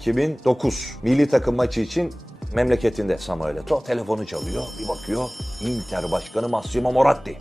2009 milli takım maçı için memleketinde Samuel Eto'o telefonu çalıyor. Bir bakıyor Inter Başkanı Massimo Moratti.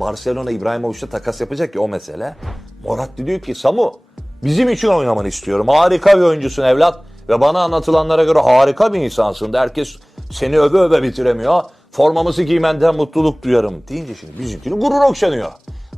Barcelona İbrahimovic'le takas yapacak ya o mesele. Moratti diyor ki Samu bizim için oynamanı istiyorum. Harika bir oyuncusun evlat. Ve bana anlatılanlara göre harika bir insansın. Herkes seni öve öve bitiremiyor. Formamızı giymenden mutluluk duyarım deyince şimdi bizimkinin gurur okşanıyor.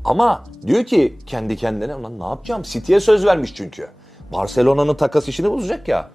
Ama diyor ki kendi kendine "Ulan ne yapacağım? City'ye söz vermiş çünkü. Barcelona'nın takas işini bozacak ya.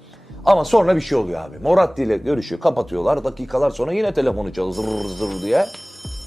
Ama sonra bir şey oluyor abi. Moratti ile görüşüyor, kapatıyorlar. Dakikalar sonra yine telefonu çalıyor zır zır diye.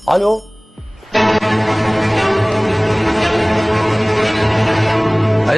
Alo,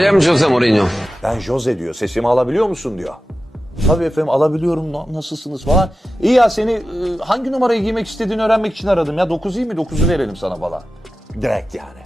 I am Jose Mourinho. Ben Jose diyor. Sesimi alabiliyor musun diyor. Tabii efendim alabiliyorum. Na- Nasılsınız falan. İyi ya seni e, hangi numarayı giymek istediğini öğrenmek için aradım ya. 9 iyi mi? 9'u verelim sana falan. Direkt yani.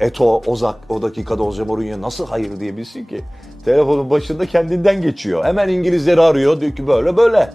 Eto o, zak, o dakikada Jose Mourinho nasıl hayır diyebilsin ki? Telefonun başında kendinden geçiyor. Hemen İngilizleri arıyor. Diyor ki böyle böyle.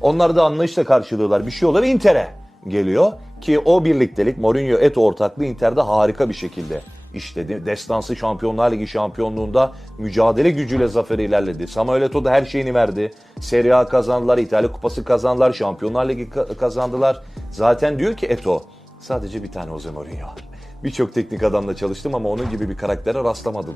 Onlar da anlayışla karşılıyorlar. Bir şey oluyor Inter'e geliyor. Ki o birliktelik Mourinho Eto ortaklığı Inter'de harika bir şekilde işledi. Destansı Şampiyonlar Ligi şampiyonluğunda mücadele gücüyle zaferi ilerledi. Samuel Eto'o da her şeyini verdi. Serie A kazandılar, İtalya Kupası kazandılar, Şampiyonlar Ligi ka- kazandılar. Zaten diyor ki Eto, sadece bir tane Jose Mourinho var. Birçok teknik adamla çalıştım ama onun gibi bir karaktere rastlamadım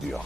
diyor.